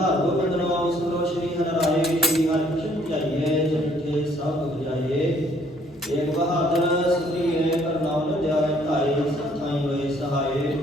ਹਾਲੋ ਪੰਦਰੋ ਸੁਰੋ ਸ਼੍ਰੀ ਹਰਿ ਸ਼੍ਰੀ ਹਰਿ ਕ੍ਰਿਸ਼ਨ ਜਾਈਏ ਜਿਥੇ ਸਭ ਗੁਜਾਈਏ ਏਕ ਬਹਾਦਰ ਸੁਖੀਏ ਪਰਨਾਉ ਜਾਏ ਧਾਏ ਸਖਾਈ ਹੋਏ, ਸਹਾਏ।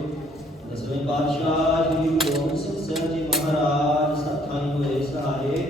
ਦਸਵੇਂ ਪਾਤਸ਼ਾਹ ਜੀ ਗੋਬਿੰਦ ਸਿੰਘ ਸਾਹਿਬ ਜੀ ਮਹਾਰਾਜ ਸਖਾਈ ਹੋਏ, ਸਹਾਏ।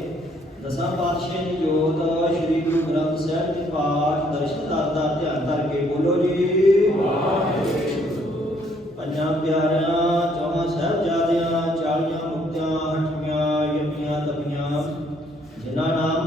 ਦਸਾਂ ਪਾਤਸ਼ਾਹ ਜੀ ਜੋਤ ਸ਼੍ਰੀ ਗੁਰੂ ਗ੍ਰੰਥ ਸਾਹਿਬ ਦੇ ਪਾਠ ਦਰਸ਼ਨ ਦਾ ਧਿਆਨ ਕਰਕੇ ਬੋਲੋ ਜੀ।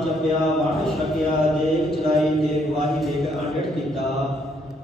ਨਾਮ ਜਪਿਆ ਵੰਡ ਛਕਿਆ ਦੇਖ ਚਲਾਈ ਤੇ ਗਵਾਹੀ ਦੇ ਕੇ ਅੰਡਟ ਕੀਤਾ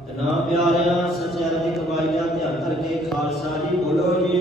ਤਨਾ ਪਿਆਰਿਆਂ ਸਚਿਆਰ ਦੀ ਕਮਾਈ ਦਾ ਧਿਆਨ ਕਰਕੇ ਖਾਲਸਾ ਜੀ ਬੋਲੋ ਜੀ।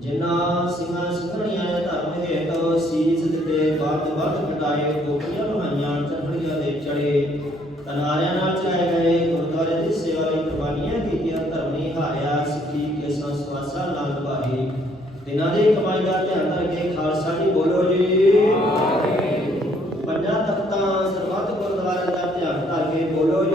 ਜਿਨ੍ਹਾਂ ਸਿੰਘਾਂ ਸਿੰਘਣੀਆਂ ਦੇ ਧਰਮ ਹੇਤ ਸੀਸ ਦਿੱਤੇ ਵੱਧ ਵੱਧ ਕਟਾਏ ਗੋਪੀਆਂ ਲੋਹਾਈਆਂ ਚੜ੍ਹੜੀਆਂ ਦੇ ਚੜੇ। ਤਨਾਰਿਆਂ ਨਾਲ ਚਾਏ ਗਏ ਗੁਰਦੁਆਰੇ ਦੀ ਸੇਵਾ ਲਈ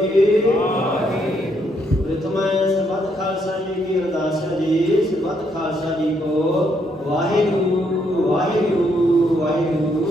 ਜੀ। ਪ੍ਰਥਮੈ ਸਰਬੱਤ ਖਾਲਸਾ ਜੀ ਕੀ ਅਰਦਾਸ ਹੈ ਜੀ। ਸਰਬੱਤ ਖਾਲਸਾ ਜੀ ਕੋ ਵਾਹਿਗੁਰੂ ਵਾਹਿਗੁਰੂ ਵਾਹਿਗੁਰੂ।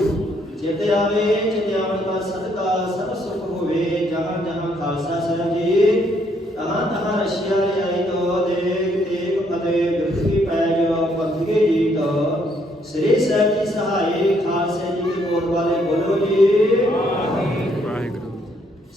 ਚੇਤੇ ਆਵੇ ਚੇਤੇ ਆਵਣ ਦਾ ਸਦਕਾ, ਸਭ ਸੁਖ ਹੋਵੇ, ਜਹਾਂ ਜਹਾਂ ਖਾਲਸਾ ਸਾਹਿਬ ਜੀ। ਤਹਾਂ ਤਹਾਂ ਰਸ਼ੀਆ ਲਿਆਈ ਤੋ, ਦੇਖ ਤੇਗ ਫਤੇ ਬਿਰਥੀ ਪੈ ਜੋ ਪੰਥਗੇ ਜੀਤ ਸ੍ਰੀ ਸਾਹਿਬ ਜੀ ਸਹਾਈ, ਖਾਲਸੇ ਜੀ ਦੇ ਕੋਲ ਵਾਲੇ ਬੋਲੋ ਜੀ। ਵਾਹਿਗੁਰੂ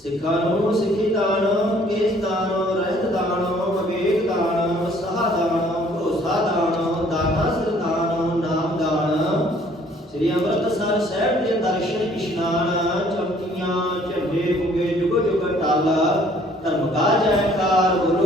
ਸਿੱਖਾਂ ਨੂੰ ਸਿੱਖੀ ਦਾਨ, ਕੇਸ ਦਾਨ, ਰਹਿਤ ਦਾਨ, ਵਿਵੇਕ ਦਾਨ, ਸਹਾ ਦਾਨ, ਭਰੋਸਾ ਦਾਨ, ਦਾਤਾ ਸਿਰ ਦਾਨ, ਨਾਮ ਦਾਨ। ਸ੍ਰੀ ਅੰਮ੍ਰਿਤਸਰ ਸਾਹਿਬ ਦੇ ਦਰਸ਼ਨ ਇਸ਼ਨਾਨ, ਚੌਕੀਆਂ, ਝੰਡੇ ਬੁਗੇ ਜੁਗ ਜੁਗ ਟਾਲਾ, ਧਰਮ ਕਾ ਜੈਕਾਰ ਗੁਰੂ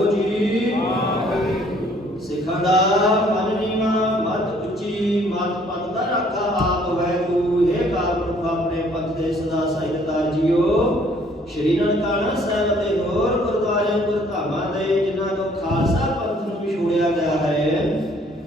ਸ਼੍ਰੀ ਨਨਕਾਣਾ ਸਾਹਿਬ ਅਤੇ ਹੋਰ ਗੁਰਦੁਆਰਿਆਂ, ਗੁਰਧਾਮਾਂ ਦੇ ਜਿਨ੍ਹਾਂ ਤੋਂ ਖਾਲਸਾ ਪੰਥ ਨੂੰ ਵਿਛੋੜਿਆ ਗਿਆ ਹੈ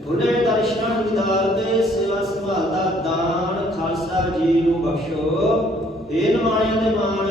ਤੁਹਾਡੇ ਦਰਸ਼ਨਾਂ ਦੀਦਾਰ ਤੇ ਸੇਵਾ ਸੰਭਾਲ ਦਾ ਦਾਨ ਖਾਲਸਾ ਜੀ ਨੂੰ ਬਖਸ਼ੋ। ਇਹ ਨਿਮਾਣਿਆਂ ਦੇ ਮਾਣ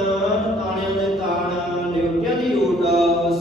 ਤਾਣਿਆਂ ਦੇ ਤਾਣ ਨਿਉਟਿਆਂ ਦੀ ਓਟ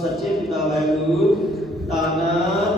ਸੱਚੇ ਪਿਤਾ ਵੈਗੂ ਧੰਨ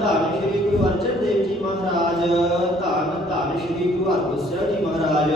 ਧੰਨ ਸ਼੍ਰੀ ਗੁਰੂ ਅਰਜਨ ਦੇਵ ਜੀ ਮਹਾਰਾਜ, ਧੰਨ ਧੰਨ ਸ਼੍ਰੀ ਗੁਰੂ ਹਰਗੋਬਿੰਦ ਸਾਹਿਬ ਜੀ ਮਹਾਰਾਜ।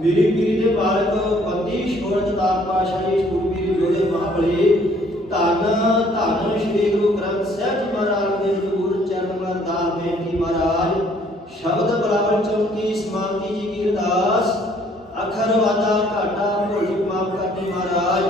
ਮੇਰੀ ਪੀਰੀ ਦੇ ਬਾਲਕ ਪਤੀ ਸ਼ੋਰਤ ਦਾ ਪਾਸ਼ਾ ਜੀ ਧੰਨ ਧੰਨ ਸ਼੍ਰੀ ਗੁਰੂ ਗ੍ਰੰਥ ਸਾਹਿਬ ਜੀ ਮਹਾਰਾਜ ਦੇ ਹਜ਼ੂਰ ਚਰਨ ਮਰਦਾਰ ਬੇਨਤੀ ਮਹਾਰਾਜ। ਸ਼ਬਦ ਬਲਾਵਲ ਚੌਕੀ, ਸਮਾਪਤੀ ਜੀ ਕੀ ਅਰਦਾਸ। ਅਖਰ ਵਾਦਾ ਘਾਟਾ ਭੁੱਲ ਮਾਫ ਕਰਨੀ ਮਹਾਰਾਜ।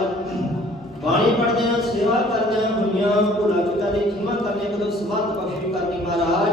ਬਾਣੀ ਪੜਦਿਆਂ ਸੇਵਾ ਕਰਦਿਆਂ ਹੋਈਆਂ ਭੁੱਲਾਂ ਚੁੱਕਾਂ ਦੀ ਖਿਮਾ ਕਰਨੇ ਕਦੋਂ ਸਮਤ ਬਖਸ਼ੀ ਕਰਨੀ ਮਹਾਰਾਜ।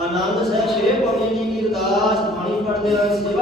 ਆਨੰਦ ਸਹਿ ਸ਼ੇ ਪਵਨ ਜੀ ਕੀ ਅਰਦਾਸ। ਬਾਣੀ ਪੜਦਿਆਂ ਸੇਵਾ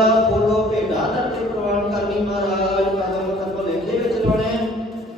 ਫੋਲੋ ਭੇਡਾ ਦਰ ਪ੍ਰਵਾਨ ਕਰਨੀ ਮਹਾਰਾਜ, ਕਦਮ ਕਦਮ ਲੇਖੇ ਵਿੱਚ ਲਾਉਣੇ।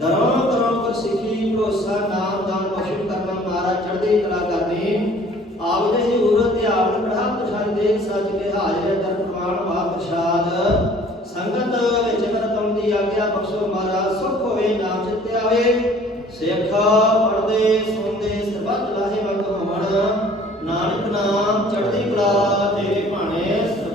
ਦਰੋਂ ਕਰੋ ਕਰ ਸਿੱਖੀ, ਭਰੋਸਾ, ਨਾਮ, ਦਾਨ, ਬਖਸ਼ਿਸ਼ ਕਰਨਾ ਮਹਾਰਾਜ ਚੜ੍ਹਦੀ ਕਲਾ ਕਰਨੀ। ਆਪ ਦੇ ਹਜ਼ੂਰ ਤੇ ਆਪ ਪੜਾ ਪ੍ਰਸ਼ਾਦ ਦੇ, ਸੱਚ ਕੇ ਹਾਜ਼ਰ ਦਰ ਪ੍ਰਵਾਨ ਵਾ ਪ੍ਰਸ਼ਾਦ। ਸੰਗਤ ਵਿੱਚ ਕਰਤਮ ਦੀ ਆਗਿਆ ਬਖਸ਼ੋ ਮਹਾਰਾਜ, ਸੁਖ ਹੋਵੇ, ਨਾਮ ਚਿੱਤੇ ਆਵੇ ਸਿੱਖ ਪੜਦੇ ਸੁਣਦੇ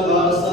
ਖਾਲਸਾ